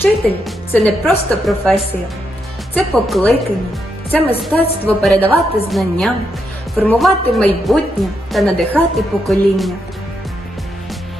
Вчитель це не просто професія, це покликання, це мистецтво передавати знання, формувати майбутнє та надихати покоління.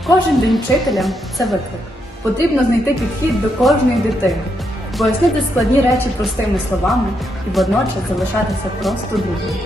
Кожен день вчителя це виклик. Потрібно знайти підхід до кожної дитини, пояснити складні речі простими словами і водночас залишатися просто другом.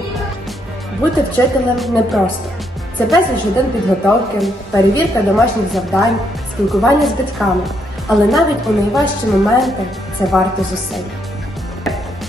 Бути вчителем непросто. Це безліч годин підготовки, перевірка домашніх завдань, спілкування з батьками. Але навіть у найважчі моменти це варто зусиль.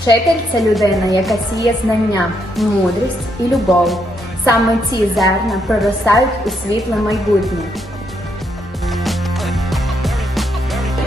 Вчитель це людина, яка сіє знання, мудрість і любов. Саме ці зерна проростають у світле майбутнє.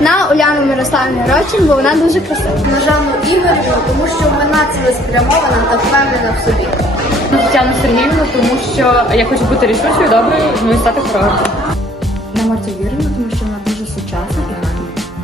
На Уляну Мирославівну Рочин, бо вона дуже красива. На Жанну Ігорівну, тому що вона цілеспрямована та впевнена в собі. Тетяну Сергіївну, тому що я хочу бути рішучою, доброю, ну і стати хореографом. На Мартю Вірину, тому що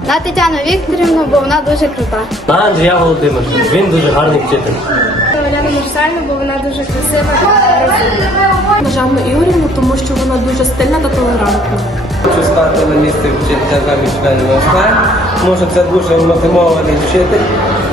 На Тетяну Вікторівну, бо вона дуже крута. На Андрія Володимировича. Він дуже гарний вчитель. На Уляну бо вона дуже красива. На Жанну Ігорівну, тому що вона дуже стильна та толерантна. Хочу стати на місце вчителя замість мене Мирослава, тому що це дуже мотивований вчитель.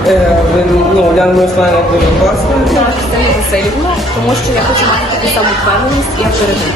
Е, він, ну, Уляна Мирославівна дуже класна. Кристину Васильівну, тому що я хочу мати таку саму впевненість і авторитет.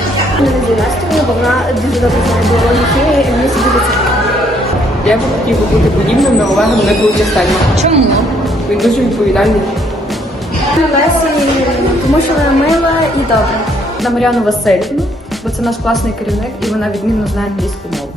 Настя, бо вона дуже добре знає біологію і мені це дуже цікаво. Я б хотів би бути подібним на Олега Миколича Стельма. Чому? Він дуже відповідальний. Лесі, тому що вона мила і добра. На Мар'яну Васильівну, бо це наш класний керівник і вона відмінно знає англійську мову.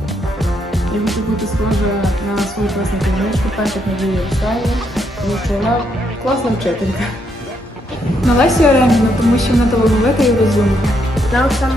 Я хочу бути схожа на свою класну керівничку, Пентик Надію Ярославівну, тому що вона класна вчителька. На Лесі Ореміну, тому що вона талановита і розумна. На тому що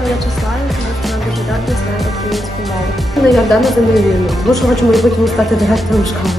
вона дуже добре знає українську мову. На Йордану Данилівну, тому що хочу майбутньому стати директором школи.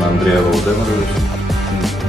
на Андрія Володимировича.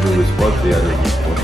Любить спорт, я люблю спорт.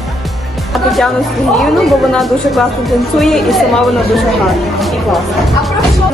А Тетяну Сергіївну, бо вона дуже класно танцює і сама вона дуже гарна і класна.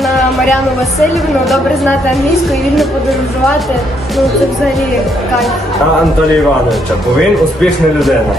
На Мар'яну Васильівну добре знати англійську і вільно подорожувати. Ну це взагалі кайф. На Анатолія Івановича, бо він успішна людина.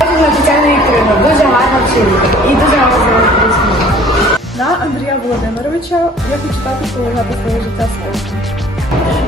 На Тетяну Вікторівну дуже гарна вчителька Володимировича я хочу також поважати своє життя спортом.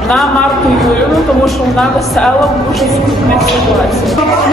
На Марту Юрівну, тому що вона весела, дуже скрутних.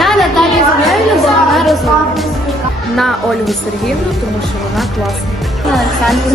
На Наталію Зиновівну, бо вона розумна. На Ольгу Сергіївну, тому що вона класна. На Олександру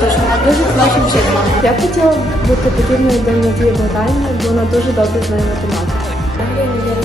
тому що вона дуже класна вчителька. Я хотіла бути подібною до Надії Богданівни, бо вона дуже добре знає математику.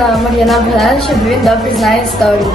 Мар'яна Богдановича, бо він добре знає історію.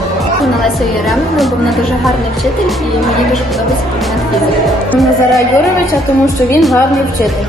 На Лесю Єремівну, бо вона дуже гарний вчитель і мені дуже подобається предмет фізики. На Назара Юровича, тому що він гарний вчитель.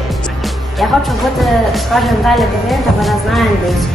Я хочу бути схожим далі до бо вона знає англійську.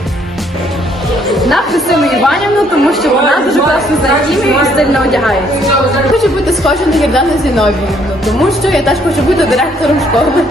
На Христину Іванівну, тому що вона дуже класно знає хімію і стильно одягається. Хочу бути схожа на Єрдану Зіновіївну, тому що я теж хочу бути директором школи.